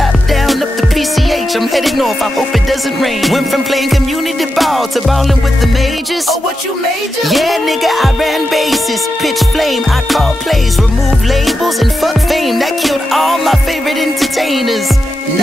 top down up the PCH. I'm headed north, I hope it doesn't rain. Went from playing community ball to balling with the majors. Oh, what you major? Yeah, nigga, I ran bases. Pitch flame, I call plays. Remove labels and fuck fame. That killed all my favorite entertainers.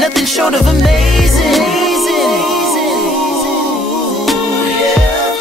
Nothing short of amazing.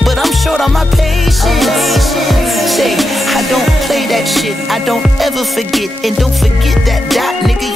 But I'm short on my patience. Say, I don't play that shit. I don't ever forget. And don't forget that dot, nigga,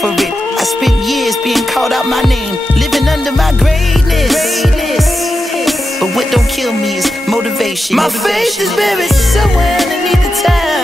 for it. I spent years being called out my name, living under my greatness. But what don't kill me is motivation. My faith is buried somewhere underneath the town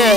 Yeah.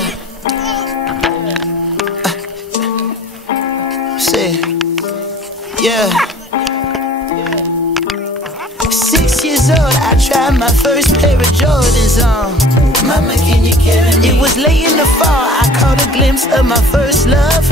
Say, yeah. Six years old, I tried my first pair of Jordans on. Mama, can you carry me? It was late in the fall, I caught a glimpse of my first love.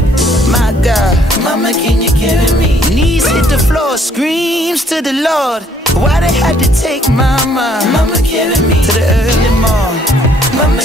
My God, Mama, can you carry me? Knees hit the floor, screams to the Lord. Why they had to take Mama? Mama, carry me to the early morning. Mama,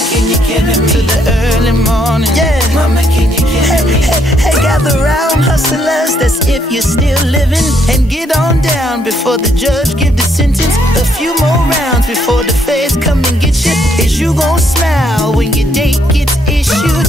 morning? Yeah, Mama, can you me? Hey, hey, hey, gather round, hustlers. That's if you're still living, and get on down before the judge give the sentence. A few more rounds before the feds come and get you. Is you gon' smile when your date gets issued?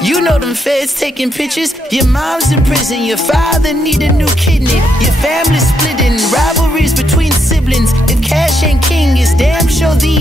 You know them feds taking pictures. Your mom's in prison, your father need a new kidney. Your family splitting, rivalries between siblings. If cash ain't king, it's damn sure the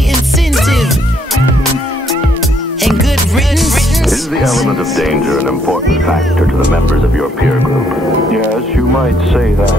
the element of danger an important factor to the members of your peer group? Yes, you might say that.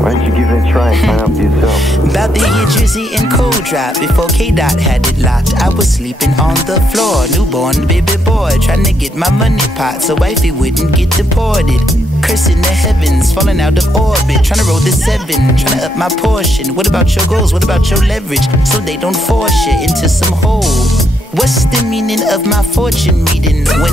Why don't you give it a try and find out for yourself? About the year Drizzy and Cold Drop Before K-Dot had it locked I was sleeping on the floor Newborn baby boy Trying to get my money pot So wifey wouldn't get deported Cursing the heavens Falling out of orbit Trying to roll the seven Trying to up my portion What about your goals? What about your leverage? So they don't force you into some hole What's the meaning of my fortune reading? When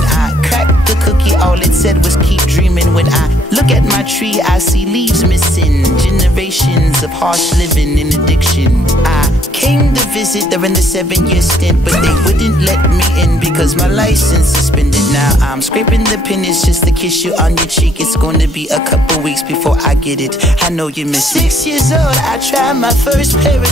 I cracked the cookie, all it said was keep dreaming. When I look at my tree, I see leaves missing. Generations of harsh living and addiction. I came to visit during the seven year stint, but they wouldn't let me in because my license suspended. Now I'm scraping the pennies just to kiss you on your cheek. It's to be a couple weeks before I get it. I know you miss it. Six years old, I tried my first pair of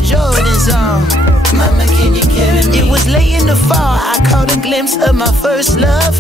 Jordans on. Mama, can glimpse of my first love.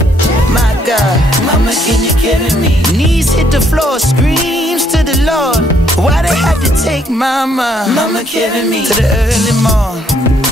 My God, Mama, can you carry me? Knees hit the floor, screams to the Lord. Why they have to take Mama? Mama, carry me to the early morning.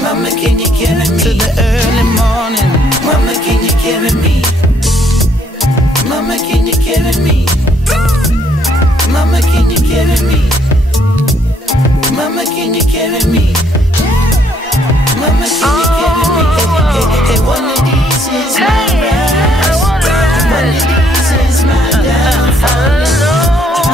Mama, can you carry me to the early morning? Mama, can you carry me?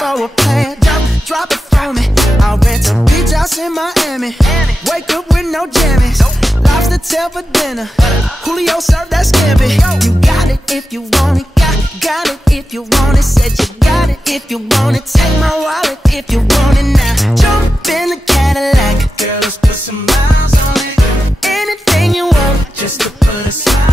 It a plan.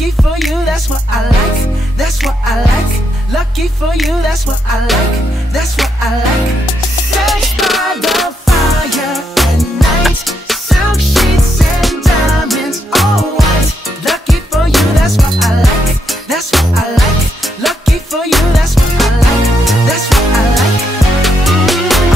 Lucky for you, that's what I like. That's what I like. Lucky for you, that's what I like. That's what I like. Sex by the fire at night. Silk sheets and diamonds, all white. Lucky for you, that's what I like. That's what I like. Lucky for you, that's what I like. That's what I like.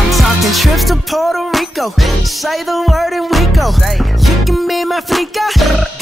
I'm talking trips to Puerto Rico. Say the word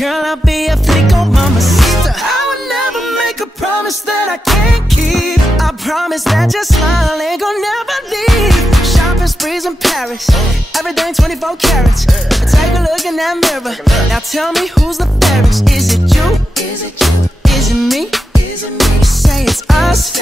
Girl, I'll be a flico, mamacita. I would never make a promise that I can't keep. I promise that your smile ain't gonna never leave. Shopping sprees in Paris. Everything 24 carats. Take a look in that mirror. Now tell me who's the fairest. Is it you? Is it you? Is it me? Is it me? You Say it's us.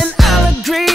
And I'll agree,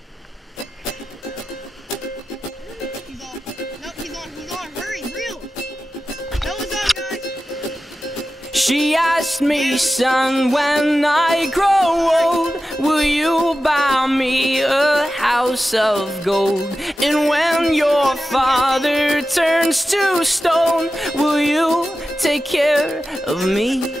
She asked me, son, when I grow old, will you buy me a house of gold? And when your father turns to stone, will you take care of me?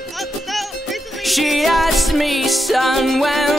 She asked me, son, when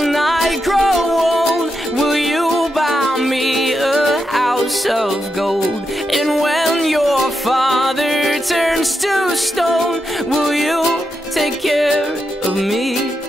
me?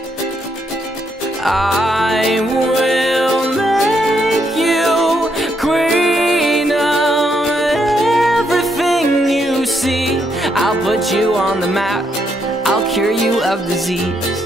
I will make you queen of everything you see. I'll put you on the map. I'll cure you of disease.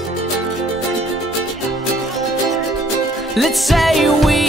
Let's say we